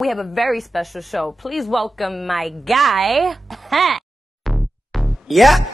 We have a very special show. Please welcome my guy. Yeah.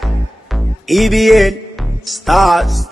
EBN. Stars.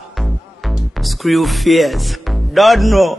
Screw Faze. Don't know.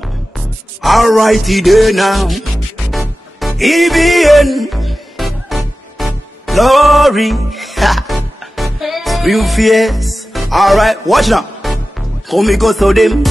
Alrighty there now. EBN. Glory. Screw Faze. Alright, watch now. Come me go so them.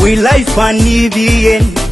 We life on EBN.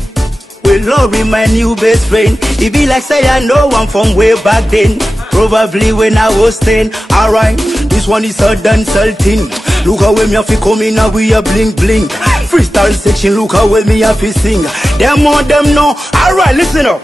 Him, my new best friend. He be like say I know one from way back then. Probably when I was 10. Alright, this one is a dancehall thing. Look how well me to come in and we a bling bling. Freestyle section, look how well me have to sing. Them all them know. Alright, listen up.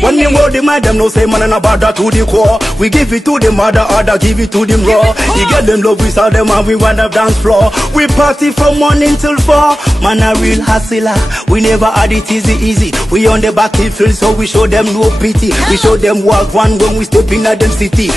When them all the them no say man and about that to the core. We give it to the mother, other give it to them raw. You get them love, we saw them and we want the dance floor. We party from morning till four. Man a real hustler. We never had it easy, easy. We on the battlefield, so we show them no pity. We show them walk one when we step in at them city.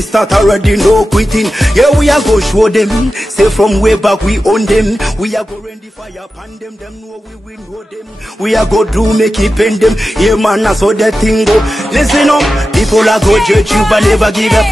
Start already, no quitting. Yeah, we are go show them. Say from way back we own them. We are go rend the fire upon them. Them know we will know them. We are go do make it pen them. Yeah, man, that's how that thing go. Listen up, people are go judge you but never give up.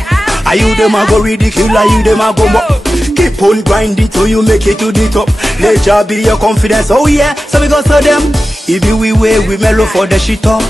Are you them a go ridicule? Are you them a go mock? Keep on grinding till you make it to the top. Let job be your confidence. Oh yeah, so we go so them. If you we way we mellow for the shit up.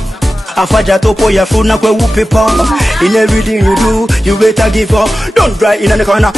Afaja topo ya funa kwe upepa In everything you do, you better give up. Don't dry in the corner